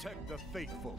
Protect the faithful.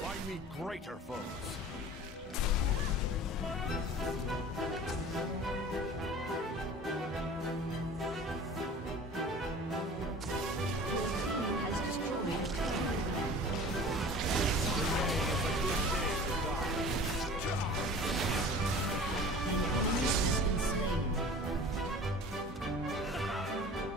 Find me greater foes.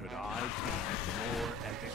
Could I be more epic?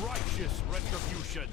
Righteous retribution!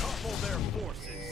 Topple their forces!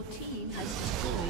Your team has destroyed.